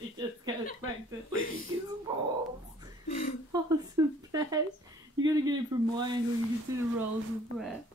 he just goes back to his balls. It's the best. You gotta get it from my angle. You can see the rolls of fat.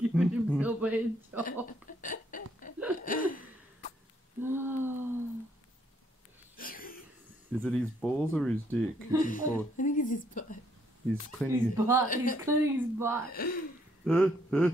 Giving himself a job. Is it his balls or his dick? It's his balls. Think his butt. He's His cleaning. butt. He's cleaning his butt.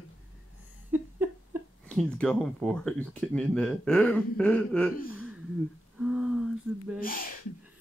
He's going for it. He's getting in there. Oh, it's the best.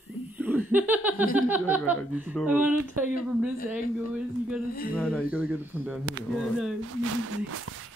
I want to take it from this angle. Is you gotta see. No, no, you gotta get it from down here. No. Gotta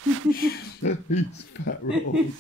see. He's fat rolls.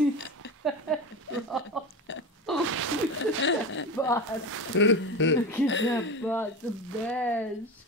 Butt. Look at that butt, the best.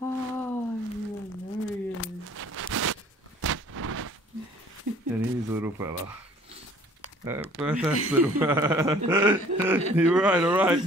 oh, you're hilarious. And he's a little fella. Uh, that's little fella. You're right, alright.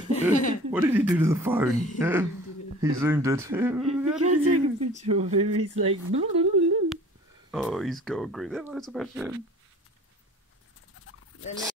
What did he do to the phone? He zoomed it. You can't take a picture of him. He's like, Oh, he's going green. That was Sebastian.